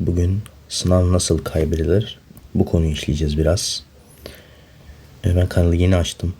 Bugün sınav nasıl kaybedilir? Bu konuyu işleyeceğiz biraz. Ee, Ben kanalı yeni açtım.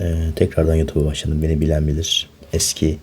Ee, tekrardan YouTube'a başladım. Beni bilen bilir. Eski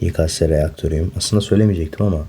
YKS reaktörüyüm. Aslında söylemeyecektim ama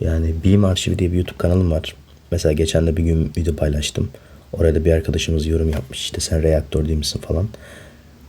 yani Bilim Arşivi diye bir YouTube kanalım var. Mesela geçen de bir gün video paylaştım. Oraya da bir arkadaşımız yorum yapmış. İşte sen reaktör değil misin falan.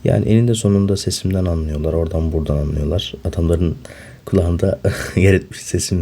Yani eninde sonunda sesimden anlıyorlar. Oradan buradan anlıyorlar. Adamların kulağında yer etmiş sesim.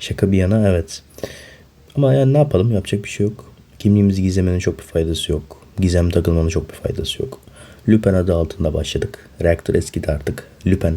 Şaka bir yana evet. Ama yani ne yapalım yapacak bir şey yok. Kimliğimizi gizlemenin çok bir faydası yok. Gizem takılmanın çok bir faydası yok. Lüpen adı altında başladık. Reaktör eskidi artık. Lüpen,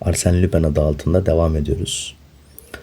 Arsen Lüpen adı altında devam ediyoruz.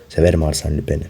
Severim Arsen Lüpen'i.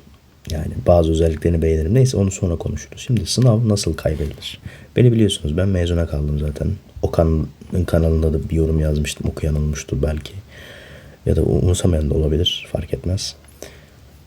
Yani bazı özelliklerini beğenirim. Neyse onu sonra konuşuruz. Şimdi sınav nasıl kaybedilir? Beni biliyorsunuz ben mezuna kaldım zaten. Okan'ın kanalında da bir yorum yazmıştım. Okuyan olmuştur belki. Ya da umursamayan da olabilir. Fark etmez.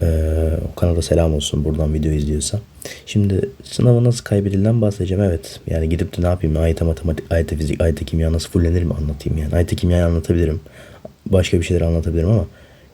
Ee, o kanala selam olsun buradan video izliyorsa. Şimdi sınavı nasıl kaybedilden bahsedeceğim. Evet yani gidip de ne yapayım? AYT matematik, AYT fizik, AYT kimya nasıl fullenir mi anlatayım yani. AYT kimyayı anlatabilirim. Başka bir şeyler anlatabilirim ama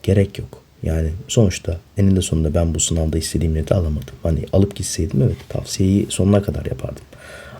gerek yok. Yani sonuçta eninde sonunda ben bu sınavda istediğim neti alamadım. Hani alıp gitseydim evet tavsiyeyi sonuna kadar yapardım.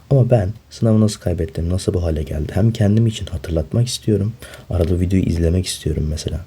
Ama ben sınavı nasıl kaybettim, nasıl bu hale geldi hem kendim için hatırlatmak istiyorum. Arada videoyu izlemek istiyorum mesela.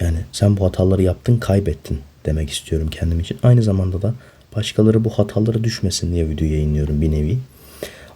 Yani sen bu hataları yaptın, kaybettin demek istiyorum kendim için. Aynı zamanda da başkaları bu hatalara düşmesin diye video yayınlıyorum bir nevi.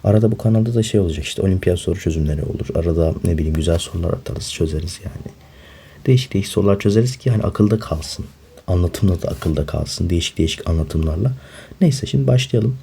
Arada bu kanalda da şey olacak işte olimpiyat soru çözümleri olur. Arada ne bileyim güzel sorular atarız çözeriz yani. Değişik değişik sorular çözeriz ki hani akılda kalsın. Anlatımda da akılda kalsın. Değişik değişik anlatımlarla. Neyse şimdi başlayalım.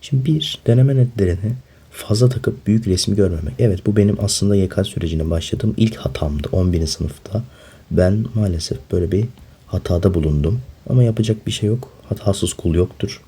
Şimdi bir deneme netlerini fazla takıp büyük resmi görmemek. Evet bu benim aslında YK sürecine başladığım ilk hatamdı 11. sınıfta. Ben maalesef böyle bir hatada bulundum. Ama yapacak bir şey yok. Hatasız kul yoktur.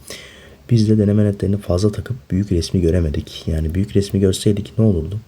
Biz de deneme netlerini fazla takıp büyük resmi göremedik. Yani büyük resmi görseydik ne olurdu?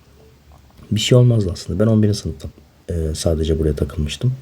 Bir şey olmazdı aslında. Ben 11. sınıfta e, sadece buraya takılmıştım.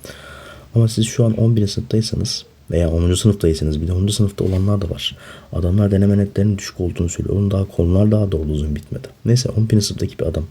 Ama siz şu an 11. sınıftaysanız veya 10. sınıftaysanız bir de 10. sınıfta olanlar da var. Adamlar deneme netlerinin düşük olduğunu söylüyor. Onun daha konular daha doğru uzun bitmedi. Neyse 11. sınıftaki bir adam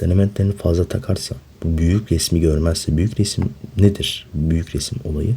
deneme netlerini fazla takarsa bu büyük resmi görmezse büyük resim nedir? Büyük resim olayı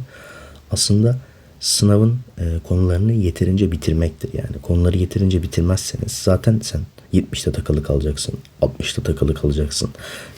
aslında sınavın e, konularını yeterince bitirmektir yani. Konuları yeterince bitirmezseniz zaten sen 70'te takılı kalacaksın. 60'ta takılı kalacaksın.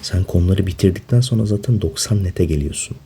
Sen konuları bitirdikten sonra zaten 90 nete geliyorsun.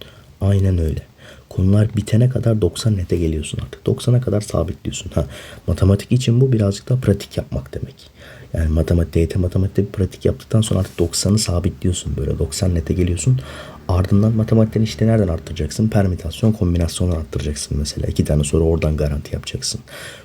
Aynen öyle. Konular bitene kadar 90 nete geliyorsun artık. 90'a kadar sabitliyorsun. Ha, matematik için bu birazcık da pratik yapmak demek. Yani matematik, DT matematikte bir pratik yaptıktan sonra artık 90'ı sabitliyorsun. Böyle 90 nete geliyorsun. Ardından matematikten işte nereden arttıracaksın? Permütasyon, kombinasyonu arttıracaksın mesela. İki tane soru oradan garanti yapacaksın.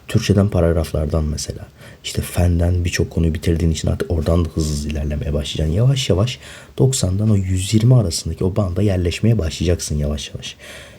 Türkçeden paragraflardan mesela. İşte fenden birçok konuyu bitirdiğin için artık oradan da hızlı hızlı ilerlemeye başlayacaksın. Yavaş yavaş 90'dan o 120 arasındaki o banda yerleşmeye başlayacaksın yavaş yavaş.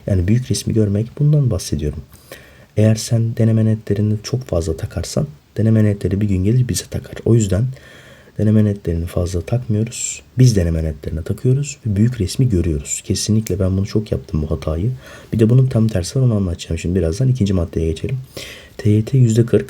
Yani büyük resmi görmek bundan bahsediyorum. Eğer sen deneme netlerini çok fazla takarsan deneme netleri bir gün gelir bize takar. O yüzden deneme netlerini fazla takmıyoruz. Biz deneme netlerine takıyoruz ve büyük resmi görüyoruz. Kesinlikle ben bunu çok yaptım bu hatayı. Bir de bunun tam tersi var onu anlatacağım. Şimdi birazdan ikinci maddeye geçelim. TYT %40,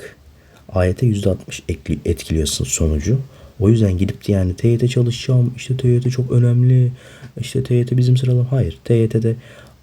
AYT %60 ekli- etkiliyorsun sonucu. O yüzden gidip de yani TYT çalışacağım, işte TYT çok önemli, işte TYT bizim sıralama. Hayır, TYT'de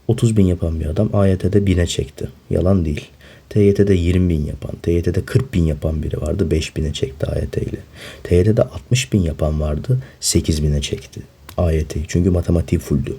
30 bin yapan bir adam AYT'de 1000'e çekti. Yalan değil. TYT'de 20 bin yapan, TYT'de 40 bin yapan biri vardı 5 bine çekti AYT ile. TYT'de 60 bin yapan vardı 8 bine çekti AYT'yi. Çünkü matematiği fulldü.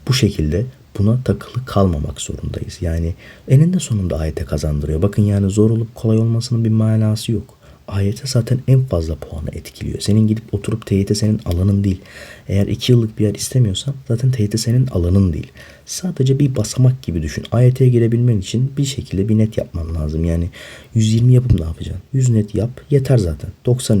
Bu şekilde buna takılı kalmamak zorundayız. Yani eninde sonunda AYT kazandırıyor. Bakın yani zor olup kolay olmasının bir manası yok. AYT zaten en fazla puanı etkiliyor. Senin gidip oturup TYT senin alanın değil. Eğer 2 yıllık bir yer istemiyorsan zaten TYT senin alanın değil. Sadece bir basamak gibi düşün. AYT'ye girebilmen için bir şekilde bir net yapman lazım. Yani 120 yapıp ne yapacaksın? 100 net yap yeter zaten. 90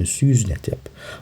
üstü 100 net yap.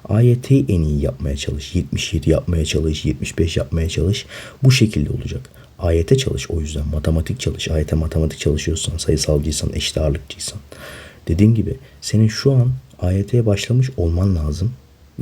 AYT'yi en iyi yapmaya çalış. 77 yapmaya çalış. 75 yapmaya çalış. Bu şekilde olacak. AYT çalış o yüzden. Matematik çalış. AYT matematik çalışıyorsan, sayısalcıysan, eşit ağırlıkçıysan. Dediğim gibi senin şu an AYT'ye başlamış olman lazım.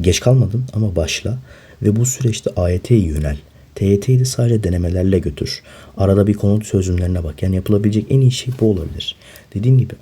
Geç kalmadın ama başla ve bu süreçte AYT'ye yönel. TYT'yi de sadece denemelerle götür. Arada bir konu çözümlerine bak. Yani yapılabilecek en iyi şey bu olabilir. Dediğim gibi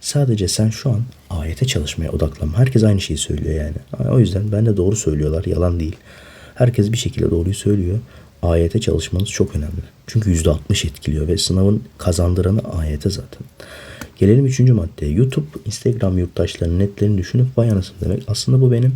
sadece sen şu an AYT çalışmaya odaklan. Herkes aynı şeyi söylüyor yani. O yüzden ben de doğru söylüyorlar. Yalan değil. Herkes bir şekilde doğruyu söylüyor. AYT çalışmanız çok önemli. Çünkü %60 etkiliyor ve sınavın kazandıranı AYT zaten. Gelelim üçüncü maddeye. YouTube, Instagram yurttaşlarının netlerini düşünüp vay anasını demek. Aslında bu benim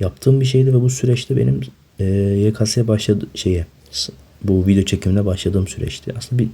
yaptığım bir şeydi ve bu süreçte benim e, YKS'ye başladı şeye bu video çekimine başladığım süreçti. Aslında bir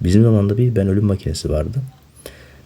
bizim zamanda bir ben ölüm makinesi vardı.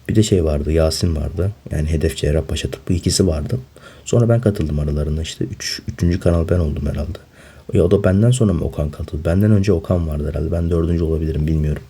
Bir de şey vardı Yasin vardı. Yani Hedef Cerrahpaşa bu ikisi vardı. Sonra ben katıldım aralarında işte. Üç, üçüncü kanal ben oldum herhalde. Ya o da benden sonra mı Okan katıldı? Benden önce Okan vardı herhalde. Ben dördüncü olabilirim bilmiyorum.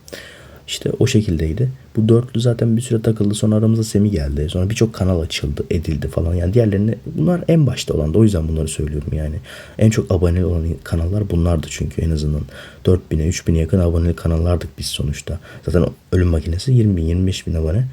İşte o şekildeydi. Bu dörtlü zaten bir süre takıldı. Sonra aramıza Semi geldi. Sonra birçok kanal açıldı, edildi falan. Yani diğerlerini bunlar en başta olan da o yüzden bunları söylüyorum yani. En çok abone olan kanallar bunlardı çünkü en azından. 4000'e 3000'e yakın aboneli kanallardık biz sonuçta. Zaten ölüm makinesi 20 bin 25 bin abone.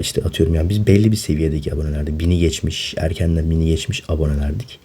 İşte atıyorum yani biz belli bir seviyedeki abonelerdik. Bini geçmiş, erkenden bini geçmiş abonelerdik.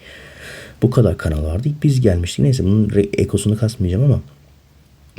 Bu kadar kanal vardı. Biz gelmiştik. Neyse bunun ekosunu kasmayacağım ama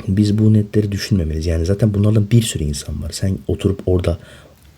biz bu netleri düşünmemeliyiz. Yani zaten bunlardan bir sürü insan var. Sen oturup orada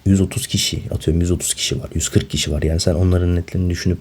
130 kişi atıyorum 130 kişi var 140 kişi var. Yani sen onların netlerini düşünüp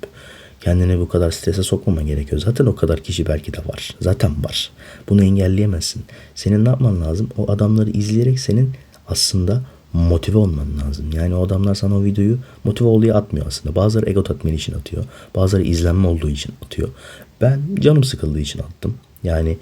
kendini bu kadar strese sokmaman gerekiyor. Zaten o kadar kişi belki de var. Zaten var. Bunu engelleyemezsin. Senin ne yapman lazım? O adamları izleyerek senin aslında motive olman lazım. Yani o adamlar sana o videoyu motive ol diye atmıyor aslında. Bazıları ego tatmini için atıyor. Bazıları izlenme olduğu için atıyor. Ben canım sıkıldığı için attım. Yani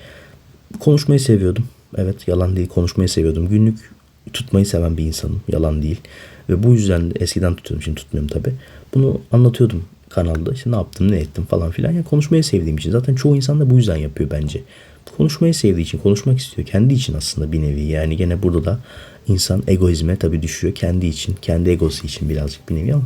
konuşmayı seviyordum. Evet yalan değil konuşmayı seviyordum. Günlük tutmayı seven bir insanım. Yalan değil. Ve bu yüzden de eskiden tutuyordum şimdi tutmuyorum tabi. Bunu anlatıyordum kanalda. İşte ne yaptım ne ettim falan filan. Yani konuşmayı sevdiğim için. Zaten çoğu insan da bu yüzden yapıyor bence. Konuşmayı sevdiği için konuşmak istiyor. Kendi için aslında bir nevi. Yani gene burada da insan egoizme tabi düşüyor. Kendi için. Kendi egosu için birazcık bir nevi ama.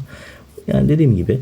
Yani dediğim gibi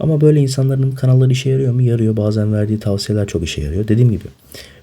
ama böyle insanların kanalları işe yarıyor mu? Yarıyor. Bazen verdiği tavsiyeler çok işe yarıyor. Dediğim gibi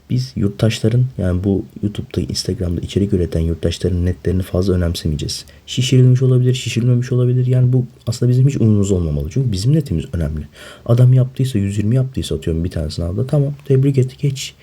biz yurttaşların yani bu YouTube'da, Instagram'da içerik üreten yurttaşların netlerini fazla önemsemeyeceğiz. Şişirilmiş olabilir, şişirilmemiş olabilir. Yani bu aslında bizim hiç umurumuz olmamalı. Çünkü bizim netimiz önemli. Adam yaptıysa, 120 yaptıysa atıyorum bir tane sınavda. Tamam tebrik et geç.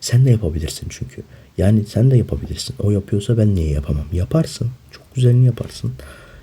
Sen de yapabilirsin çünkü. Yani sen de yapabilirsin. O yapıyorsa ben niye yapamam? Yaparsın. Çok güzelini yaparsın.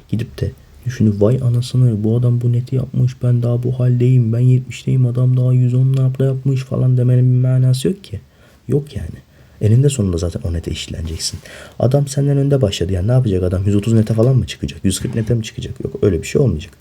Gidip de düşünüp vay anasını bu adam bu neti yapmış ben daha bu haldeyim ben 70'teyim adam daha 110 napla yapmış falan demenin bir manası yok ki. Yok yani. Eninde sonunda zaten o nete işleneceksin. Adam senden önde başladı. Yani ne yapacak adam? 130 nete falan mı çıkacak? 140 nete mi çıkacak? Yok öyle bir şey olmayacak.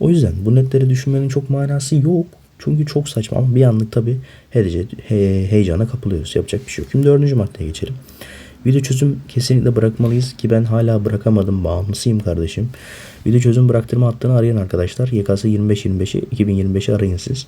O yüzden bu netleri düşünmenin çok manası yok. Çünkü çok saçma ama bir anlık tabii heyecana kapılıyoruz. Yapacak bir şey yok. Şimdi dördüncü maddeye geçelim. Video çözüm kesinlikle bırakmalıyız ki ben hala bırakamadım. Bağımlısıyım kardeşim. Video çözüm bıraktırma hattını arayan arkadaşlar. YKS 25-25'i 2025'i arayın siz.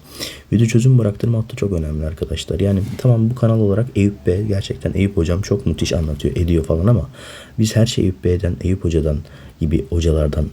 Video çözüm bıraktırma hattı çok önemli arkadaşlar. Yani tamam bu kanal olarak Eyüp Bey gerçekten Eyüp hocam çok müthiş anlatıyor ediyor falan ama biz her şeyi Eyüp Bey'den Eyüp hocadan gibi hocalardan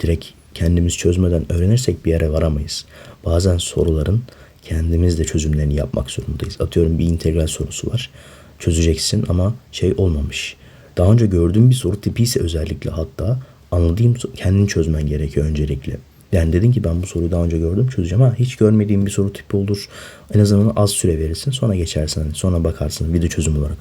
direkt kendimiz çözmeden öğrenirsek bir yere varamayız. Bazen soruların kendimiz de çözümlerini yapmak zorundayız. Atıyorum bir integral sorusu var. Çözeceksin ama şey olmamış. Daha önce gördüğüm bir soru tipi ise özellikle hatta anladığım kendini çözmen gerekiyor öncelikle. Yani dedin ki ben bu soruyu daha önce gördüm çözeceğim ha hiç görmediğim bir soru tipi olur. En azından az süre verirsin sonra geçersin hani sonra bakarsın video çözüm olarak.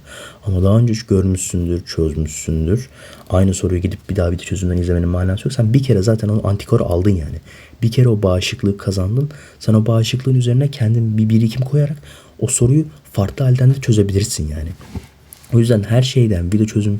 Ama daha önce hiç görmüşsündür çözmüşsündür. Aynı soruyu gidip bir daha video çözümden izlemenin manası yok. Sen bir kere zaten onu antikor aldın yani. Bir kere o bağışıklığı kazandın. Sen o bağışıklığın üzerine kendin bir birikim koyarak o soruyu farklı halden de çözebilirsin yani. O yüzden her şeyden video çözüm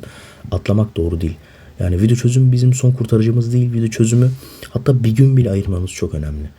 atlamak doğru değil. Yani video çözüm bizim son kurtarıcımız değil. Video çözümü hatta bir gün bile ayırmamız çok önemli.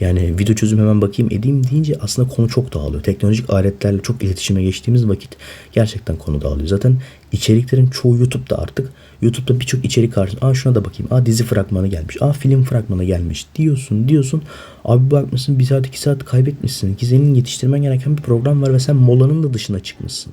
Yani video çözüm hemen bakayım edeyim deyince aslında konu çok dağılıyor. Teknolojik aletlerle çok iletişime geçtiğimiz vakit gerçekten konu dağılıyor. Zaten içeriklerin çoğu YouTube'da artık. YouTube'da birçok içerik karşısında. Aa şuna da bakayım. Aa dizi fragmanı gelmiş. Aa film fragmanı gelmiş diyorsun diyorsun. Abi bakmışsın bir saat iki saat kaybetmişsin. Ki senin yetiştirmen gereken bir program var ve sen molanın da dışına çıkmışsın.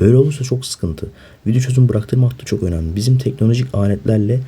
Böyle olursa çok sıkıntı. Video çözüm bıraktırmak da çok önemli. Bizim teknolojik aletlerle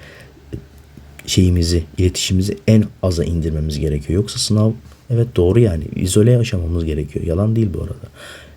şeyimizi, iletişimimizi en aza indirmemiz gerekiyor. Yoksa sınav evet doğru yani izole yaşamamız gerekiyor. Yalan değil bu arada.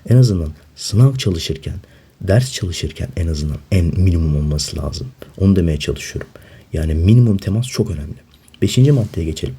En azından sınav çalışırken, ders çalışırken en azından en minimum olması lazım. Onu demeye çalışıyorum. Yani minimum temas çok önemli. Beşinci maddeye geçelim.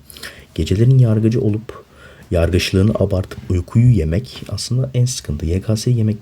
Gecelerin yargıcı olup yargıçlığını abartıp uykuyu yemek aslında en sıkıntı. YKS yemek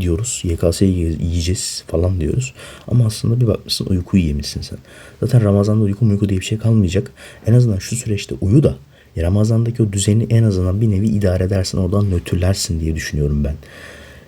diyoruz. YKS'yi yiyeceğiz falan diyoruz. Ama aslında bir bakmışsın uykuyu yemişsin sen. Zaten Ramazan'da uyku uyku diye bir şey kalmayacak. En azından şu süreçte uyu da Ramazan'daki o düzeni en azından bir nevi idare edersin. Oradan nötrlersin diye düşünüyorum ben.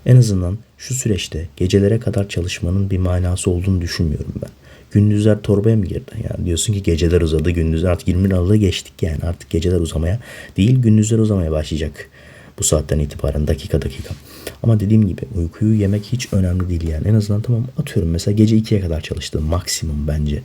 En azından şu süreçte gecelere kadar çalışmanın bir manası olduğunu düşünmüyorum ben. Gündüzler torbaya mı girdi? Yani diyorsun ki geceler uzadı, gündüzler artık 20 Aralık'a geçtik yani artık geceler uzamaya değil gündüzler uzamaya başlayacak bu saatten itibaren dakika dakika. Ama dediğim gibi uykuyu yemek hiç önemli değil yani. En azından tamam atıyorum mesela gece 2'ye kadar çalıştım maksimum bence.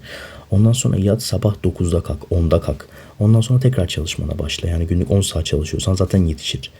Ondan sonra yat sabah 9'da kalk 10'da kalk. Ondan sonra tekrar çalışmana başla. Yani günlük 10 saat çalışıyorsan zaten yetişir.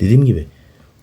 Dediğim gibi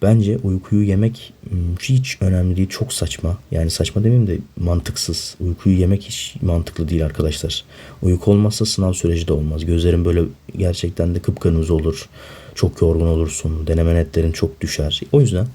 bence uykuyu yemek hmm, hiç önemli değil. Çok saçma. Yani saçma demeyeyim de mantıksız. Uykuyu yemek hiç mantıklı değil arkadaşlar. Uyku olmazsa sınav süreci de olmaz. Gözlerin böyle gerçekten de kıpkırmızı olur. Çok yorgun olursun. Deneme netlerin çok düşer. O yüzden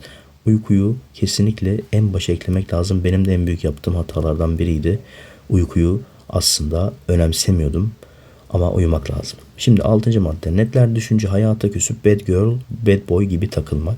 uykuyu kesinlikle en başa eklemek lazım. Benim de en büyük yaptığım hatalardan biriydi. Uykuyu aslında önemsemiyordum ama uyumak lazım. Şimdi 6. madde netler düşünce hayata küsüp bad girl, bad boy gibi takılmak.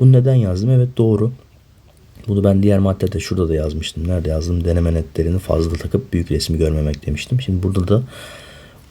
Bunu neden yazdım? Evet doğru. Bunu ben diğer maddede şurada da yazmıştım. Nerede yazdım? Deneme netlerini fazla takıp büyük resmi görmemek demiştim. Şimdi burada da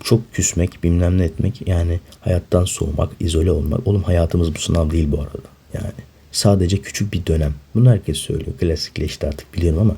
çok küsmek, bilmem ne etmek yani hayattan soğumak, izole olmak. Oğlum hayatımız bu sınav değil bu arada. Yani sadece küçük bir dönem. Bunu herkes söylüyor. Klasikleşti artık biliyorum ama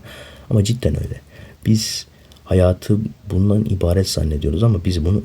ama cidden öyle. Biz hayatı bundan ibaret zannediyoruz ama biz bunu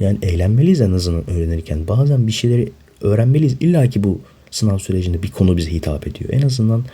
yani eğlenmeliyiz en azından öğrenirken. Bazen bir şeyleri öğrenmeliyiz. İlla ki bu sınav sürecinde bir konu bize hitap ediyor. En azından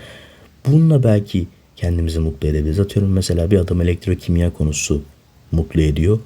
bununla belki kendimizi mutlu edebiliriz. Atıyorum mesela bir adam elektrokimya konusu mutlu ediyor.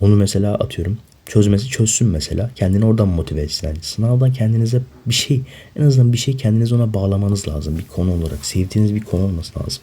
Onu mesela atıyorum çözmesi çözsün mesela. Kendini oradan motive etsin. Yani sınavdan kendinize bir şey en azından bir şey kendiniz ona bağlamanız lazım. Bir konu olarak sevdiğiniz bir konu olması lazım.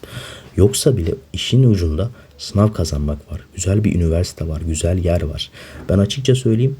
Yoksa bile işin ucunda sınav kazanmak var. Güzel bir üniversite var. Güzel yer var. Ben açıkça söyleyeyim.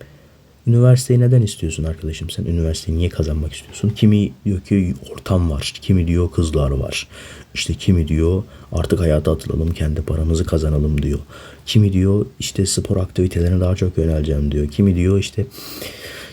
Üniversiteyi neden istiyorsun arkadaşım sen? Üniversiteyi niye kazanmak istiyorsun? Kimi diyor ki ortam var. Kimi diyor kızlar var. İşte kimi diyor artık hayata atılalım kendi paramızı kazanalım diyor. Kimi diyor işte spor aktivitelerine daha çok yöneleceğim diyor. Kimi diyor işte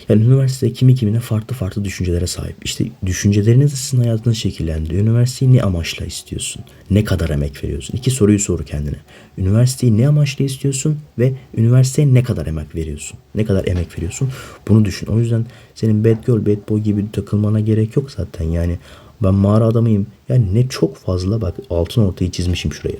yani üniversite kimi kimine farklı farklı düşüncelere sahip. İşte düşünceleriniz de sizin hayatınızı şekillendiriyor. Üniversiteyi ne amaçla istiyorsun? Ne kadar emek veriyorsun? İki soruyu soru kendine. Üniversiteyi ne amaçla istiyorsun ve üniversiteye ne kadar emek veriyorsun? Ne kadar emek veriyorsun? Bunu düşün. O yüzden senin bad girl, bad boy gibi takılmana gerek yok zaten. Yani ben mağara adamıyım. Yani ne çok fazla bak altın ortayı çizmişim şuraya.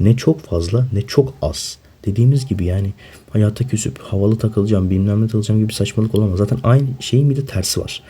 Ne çok fazla ne çok az. Dediğimiz gibi yani hayata küsüp havalı takılacağım bilmem ne takılacağım gibi saçmalık olamaz. Zaten aynı şeyin bir de tersi var.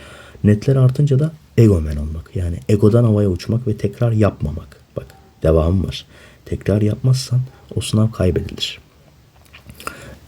Netler artınca da egomen olmak. Yani egodan havaya uçmak ve tekrar yapmamak. Bak devamı var. Tekrar yapmazsan o sınav kaybedilir.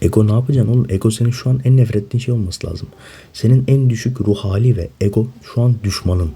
Ego ne yapacaksın oğlum? Ego senin şu an en nefret ettiğin şey olması lazım. Senin en düşük ruh hali ve ego şu an düşmanın.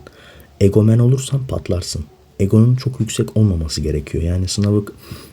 Egomen olursan patlarsın. Egonun çok yüksek olmaması gerekiyor. Yani sınavı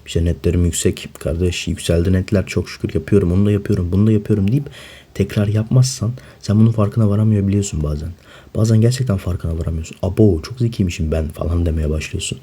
işte netlerim yüksek kardeş yükseldi netler çok şükür yapıyorum onu da yapıyorum bunu da yapıyorum deyip tekrar yapmazsan sen bunun farkına varamıyor biliyorsun bazen. Bazen gerçekten farkına varamıyorsun. Abo çok zekiymişim ben falan demeye başlıyorsun.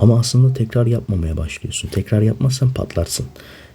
Ama aslında tekrar yapmamaya başlıyorsun. Tekrar yapmazsan patlarsın.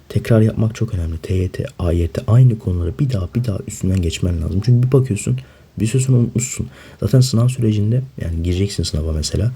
Tekrar yapmak çok önemli. TYT, AYT aynı konuları bir daha bir daha üstünden geçmen lazım. Çünkü bir bakıyorsun bir süre unutmuşsun. Zaten sınav sürecinde yani gireceksin sınava mesela.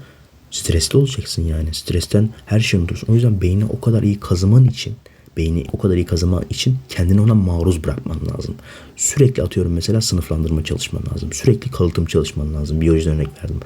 Stresli olacaksın yani. Stresten her şey unutursun. O yüzden beyni o kadar iyi kazıman için beyni o kadar iyi kazıman için kendini ona maruz bırakman lazım. Sürekli atıyorum mesela sınıflandırma çalışman lazım. Sürekli kalıtım çalışman lazım. Biyolojiden örnek verdim.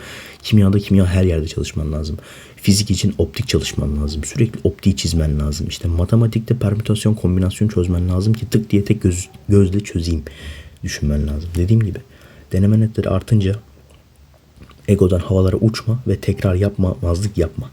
Kimyada kimya her yerde çalışman lazım. Fizik için optik çalışman lazım. Sürekli optiği çizmen lazım. İşte matematikte permütasyon kombinasyon çözmen lazım ki tık diye tek göz, gözle çözeyim düşünmen lazım. Dediğim gibi deneme netleri artınca egodan havalara uçma ve tekrar yapmamazlık yapma.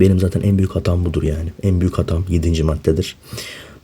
Benim zaten en büyük hatam budur yani. En büyük hatam 7. maddedir.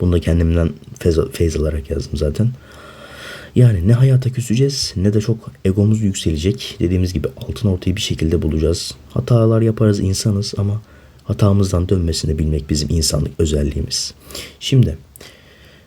Bunu da kendimden feyz, feyz alarak yazdım zaten. Yani ne hayata küseceğiz ne de çok egomuz yükselecek. Dediğimiz gibi altın ortayı bir şekilde bulacağız. Hatalar yaparız insanız ama hatamızdan dönmesini bilmek bizim insanlık özelliğimiz. Şimdi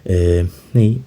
e, neyi?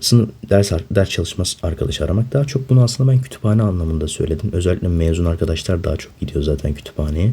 Sınıf ders ders çalışması arkadaş aramak. Daha çok bunu aslında ben kütüphane anlamında söyledim. Özellikle mezun arkadaşlar daha çok gidiyor zaten kütüphaneye.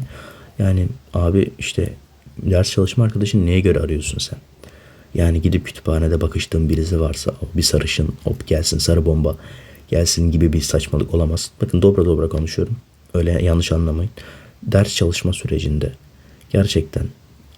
Yani abi işte ders çalışma arkadaşını neye göre arıyorsun sen? Yani gidip kütüphanede bakıştığın birisi varsa bir sarışın hop gelsin sarı bomba gelsin gibi bir saçmalık olamaz. Bakın dobra dobra konuşuyorum. Öyle yanlış anlamayın. Ders çalışma sürecinde gerçekten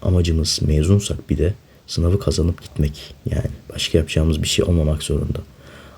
amacımız mezunsak bir de sınavı kazanıp gitmek. Yani başka yapacağımız bir şey olmamak zorunda.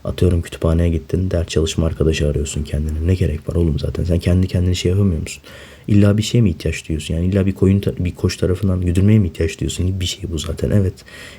Atıyorum kütüphaneye gittin, ders çalışma arkadaşı arıyorsun kendine. Ne gerek var oğlum zaten? Sen kendi kendine şey yapamıyor musun? İlla bir şeye mi ihtiyaç duyuyorsun? Yani illa bir koyun bir koç tarafından güdülmeye mi ihtiyaç duyuyorsun? Bir şey bu zaten. Evet.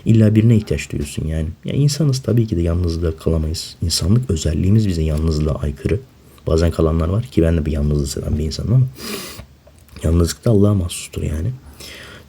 İlla birine ihtiyaç duyuyorsun yani. Ya insanız tabii ki de yalnızlığa kalamayız. İnsanlık özelliğimiz bize yalnızlığa aykırı. Bazen kalanlar var ki ben de bir yalnızlığı seven bir insanım ama yalnızlık da Allah'a mahsustur yani.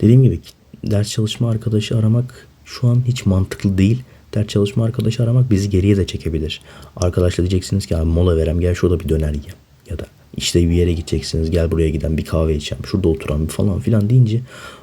Dediğim gibi ders çalışma arkadaşı aramak şu an hiç mantıklı değil. Ders çalışma arkadaşı aramak bizi geriye de çekebilir. Arkadaşla diyeceksiniz ki abi mola verem gel şurada bir döner ye. Ya da işte bir yere gideceksiniz gel buraya giden bir kahve içelim. Şurada oturan bir falan filan deyince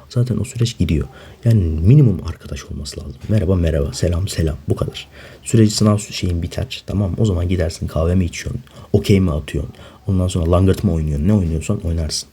zaten o süreç gidiyor. Yani minimum arkadaş olması lazım. Merhaba merhaba selam selam bu kadar. Süreci sınav şeyin biter tamam? O zaman gidersin kahve mi içiyorsun? Okey mi atıyorsun? Ondan sonra langırt mı oynuyorsun? Ne oynuyorsan oynarsın.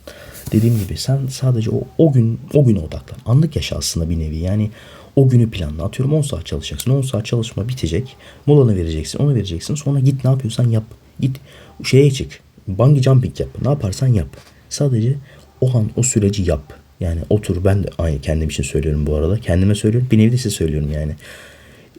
Dediğim gibi sen sadece o, o gün o güne odaklan. Anlık yaşa aslında bir nevi. Yani o günü planla. Atıyorum 10 saat çalışacaksın. 10 saat çalışma bitecek. Molanı vereceksin. Onu vereceksin. Sonra git ne yapıyorsan yap. Git şeye çık. Bungee jumping yap. Ne yaparsan yap. Sadece o an o süreci yap. Yani otur ben de aynı kendim için söylüyorum bu arada. Kendime söylüyorum. Bir nevi de size söylüyorum yani.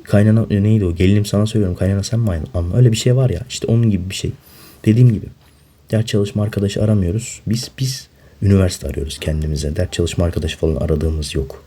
Kaynana neydi o? Gelinim sana söylüyorum. Kaynana sen mi aynı? Anla. Öyle bir şey var ya. İşte onun gibi bir şey. Dediğim gibi. Ders çalışma arkadaşı aramıyoruz. Biz biz üniversite arıyoruz kendimize. Ders çalışma arkadaşı falan aradığımız yok.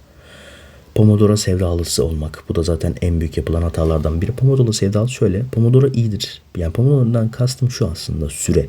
Pomodoro sevdalısı olmak. Bu da zaten en büyük yapılan hatalardan biri. Pomodoro sevdalısı şöyle. Pomodoro iyidir. Yani Pomodoro'dan kastım şu aslında süre.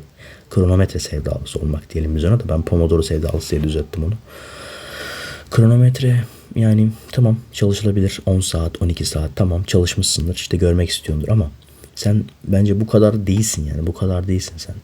Kronometre sevdalısı olmak diyelim biz ona da. Ben Pomodoro sevdalısı diye düzelttim onu. Kronometre yani tamam çalışılabilir 10 saat 12 saat tamam çalışmışsındır işte görmek istiyordur ama sen bence bu kadar değilsin yani bu kadar değilsin sen.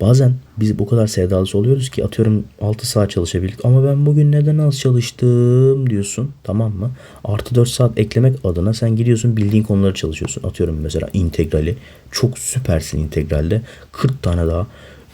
Bazen biz bu kadar sevdalısı oluyoruz ki atıyorum 6 saat çalışabildik ama ben bugün neden az çalıştım diyorsun tamam mı? Artı 4 saat eklemek adına sen gidiyorsun bildiğin konuları çalışıyorsun. Atıyorum mesela integrali çok süpersin integralde 40 tane daha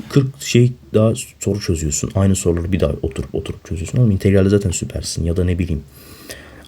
40 şey daha soru çözüyorsun. Aynı soruları bir daha oturup oturup çözüyorsun. Oğlum integralde zaten süpersin ya da ne bileyim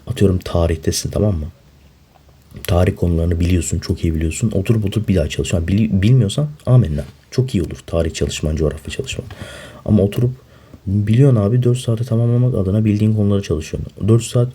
atıyorum tarihtesin tamam mı? Tarih konularını biliyorsun, çok iyi biliyorsun. Oturup oturup bir daha çalış. Yani bil- bilmiyorsan amenna. Çok iyi olur tarih çalışman, coğrafya çalışman. Ama oturup biliyorsun abi 4 saate tamamlamak adına bildiğin konuları çalışıyorsun. 4 saat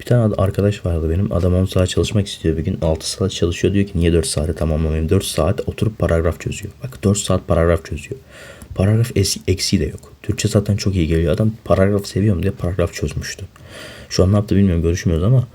bir tane arkadaş vardı benim. Adam 10 saat çalışmak istiyor bir gün. 6 saat çalışıyor diyor ki niye 4 saate tamamlamayayım? 4 saat oturup paragraf çözüyor. Bak 4 saat paragraf çözüyor. Paragraf eksiği de yok. Türkçe zaten çok iyi geliyor. Adam paragraf seviyorum diye paragraf çözmüştü. Şu an ne yaptı bilmiyorum görüşmüyoruz ama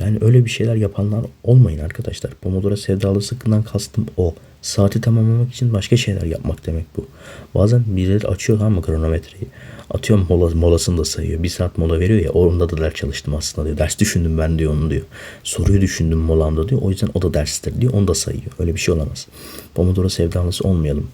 yani öyle bir şeyler yapanlar olmayın arkadaşlar. Pomodoro sevdalısından kastım o. Saati tamamlamak için başka şeyler yapmak demek bu. Bazen birileri açıyor mı kronometreyi. Atıyor mola, molasını da sayıyor. Bir saat mola veriyor ya onda da ders çalıştım aslında diyor. Ders düşündüm ben diyor onu diyor. Soruyu düşündüm molamda diyor. O yüzden o da derstir diyor. Onu da sayıyor. Öyle bir şey olamaz. Pomodoro sevdalısı olmayalım.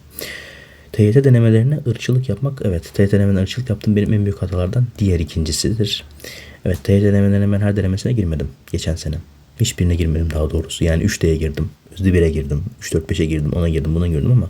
TYT denemelerine ırkçılık yapmak. Evet TYT denemelerine ırkçılık yaptım benim en büyük hatalardan diğer ikincisidir. Evet TYT denemelerine ben her denemesine girmedim geçen sene. Hiçbirine girmedim daha doğrusu. Yani 3D'ye girdim. Özde 1'e girdim. 3-4-5'e girdim. Ona girdim. Buna girdim ama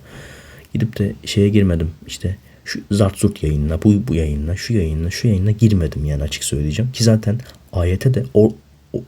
gidip de şeye girmedim. İşte şu zart zurt yayınına, bu, bu yayınına, şu yayınına, şu yayınına girmedim yani açık söyleyeceğim. Ki zaten ayete de o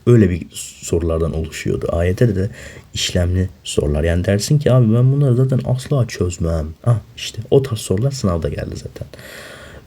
öyle bir sorulardan oluşuyordu. Ayete de işlemli sorular. Yani dersin ki abi ben bunları zaten asla çözmem. Ah işte o tarz sorular sınavda geldi zaten.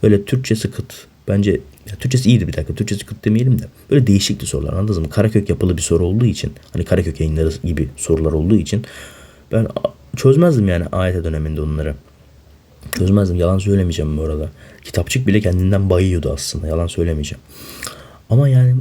Öyle Türkçesi kıt. Bence ya Türkçesi iyiydi bir dakika. Türkçesi kıt demeyelim de. Böyle değişikti sorular anladınız mı? Karakök yapılı bir soru olduğu için. Hani Karakök yayınları gibi sorular olduğu için. Ben çözmezdim yani AYT döneminde onları. Çözmezdim. Yalan söylemeyeceğim bu arada. Kitapçık bile kendinden bayıyordu aslında. Yalan söylemeyeceğim. Ama yani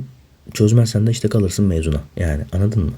çözmezsen de işte kalırsın mezuna. Yani anladın mı?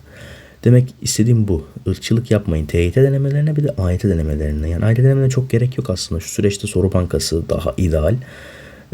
Demek istediğim bu. Irkçılık yapmayın. TYT denemelerine bir de AYT denemelerine. Yani AYT denemelerine çok gerek yok aslında. Şu süreçte soru bankası daha ideal.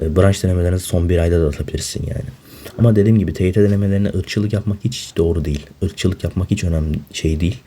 E, Branş denemelerini son bir ayda da atabilirsin yani. Ama dediğim gibi TYT denemelerine ırkçılık yapmak hiç doğru değil. Irkçılık yapmak hiç önemli şey değil.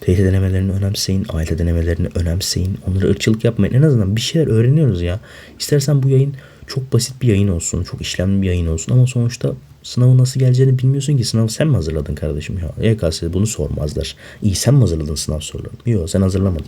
TYT denemelerini önemseyin, AYT denemelerini önemseyin. Onları ırkçılık yapmayın. En azından bir şeyler öğreniyoruz ya. İstersen bu yayın çok basit bir yayın olsun, çok işlemli bir yayın olsun ama sonuçta sınavı nasıl geleceğini bilmiyorsun ki. Sınavı sen mi hazırladın kardeşim ya? YKS bunu sormazlar. İyi sen mi hazırladın sınav sorularını? Yok sen hazırlamadın.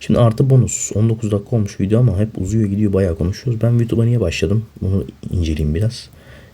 Şimdi artı bonus. 19 dakika olmuş video ama hep uzuyor gidiyor bayağı konuşuyoruz. Ben YouTube'a niye başladım? Bunu inceleyeyim biraz.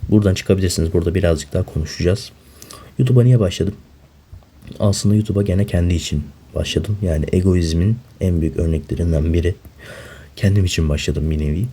Buradan çıkabilirsiniz. Burada birazcık daha konuşacağız. YouTube'a niye başladım? Aslında YouTube'a gene kendi için başladım. Yani egoizmin en büyük örneklerinden biri. Kendim için başladım bir nevi.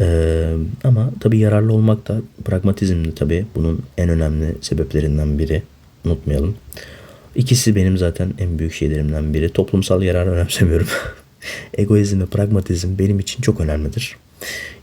Ee, ama tabii yararlı olmak da pragmatizm de tabii bunun en önemli sebeplerinden biri. Unutmayalım. İkisi benim zaten en büyük şeylerimden biri. Toplumsal yararı önemsemiyorum. Egoizm ve pragmatizm benim için çok önemlidir.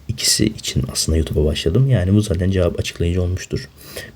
İkisi için aslında YouTube'a başladım. Yani bu zaten cevap açıklayıcı olmuştur.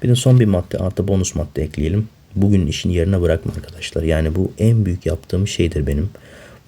Bir de son bir madde artı bonus madde ekleyelim. Bugün işin yerine bırakma arkadaşlar. Yani bu en büyük yaptığım şeydir benim.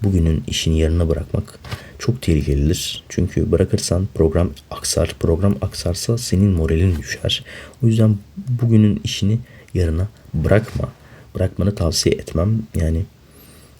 Bugünün işini yarına bırakmak çok tehlikelidir. Çünkü bırakırsan program aksar. Program aksarsa senin moralin düşer. O yüzden bugünün işini yarına bırakma. Bırakmanı tavsiye etmem. Yani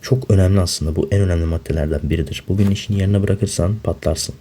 çok önemli aslında. Bu en önemli maddelerden biridir. Bugün işini yerine bırakırsan patlarsın.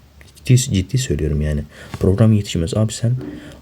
Ciddi, ciddi söylüyorum yani. Program yetişmez. Abi sen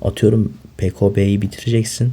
atıyorum PKB'yi bitireceksin.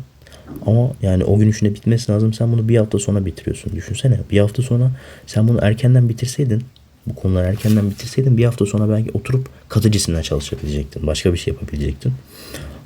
Ama yani o gün içinde bitmesi lazım. Sen bunu bir hafta sonra bitiriyorsun. Düşünsene. Bir hafta sonra sen bunu erkenden bitirseydin bu konuları erkenden bitirseydin bir hafta sonra belki oturup katı cisimle çalışabilecektin. Başka bir şey yapabilecektin.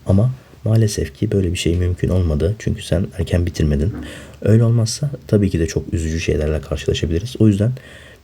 Ama maalesef ki böyle bir şey mümkün olmadı. Çünkü sen erken bitirmedin. Öyle olmazsa tabii ki de çok üzücü şeylerle karşılaşabiliriz. O yüzden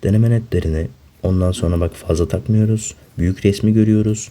deneme netlerini ondan sonra bak fazla takmıyoruz. Büyük resmi görüyoruz.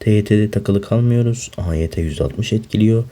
TYT'de takılı kalmıyoruz. AYT %60 etkiliyor.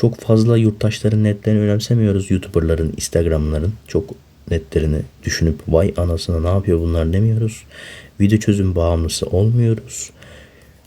Çok fazla yurttaşların netlerini önemsemiyoruz. YouTuber'ların, Instagram'ların çok netlerini düşünüp vay anasına ne yapıyor bunlar demiyoruz. Video çözüm bağımlısı olmuyoruz.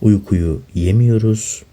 Uykuyu yemiyoruz.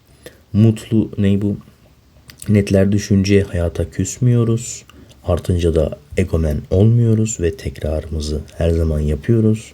Mutlu ne bu? Netler düşünce hayata küsmüyoruz. Artınca da egomen olmuyoruz ve tekrarımızı her zaman yapıyoruz.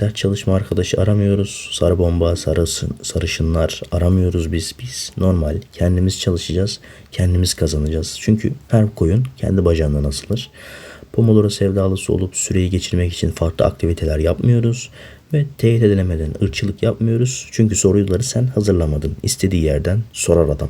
Ders çalışma arkadaşı aramıyoruz. Sarı bomba, sarısın, sarışınlar aramıyoruz biz. Biz normal kendimiz çalışacağız. Kendimiz kazanacağız. Çünkü her koyun kendi bacağından asılır. Pomodoro sevdalısı olup süreyi geçirmek için farklı aktiviteler yapmıyoruz. Ve teyit edilemeden ırkçılık yapmıyoruz. Çünkü soruları sen hazırlamadın. İstediği yerden sorar adam.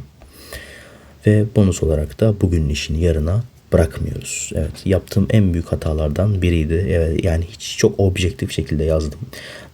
Ve bonus olarak da bugünün işini yarına bırakmıyoruz. Evet yaptığım en büyük hatalardan biriydi. Evet, yani hiç çok objektif şekilde yazdım.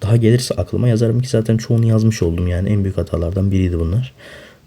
Daha gelirse aklıma yazarım ki zaten çoğunu yazmış oldum. Yani en büyük hatalardan biriydi bunlar.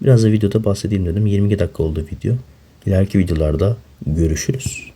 Biraz da videoda bahsedeyim dedim. 22 dakika oldu video. İleriki videolarda görüşürüz.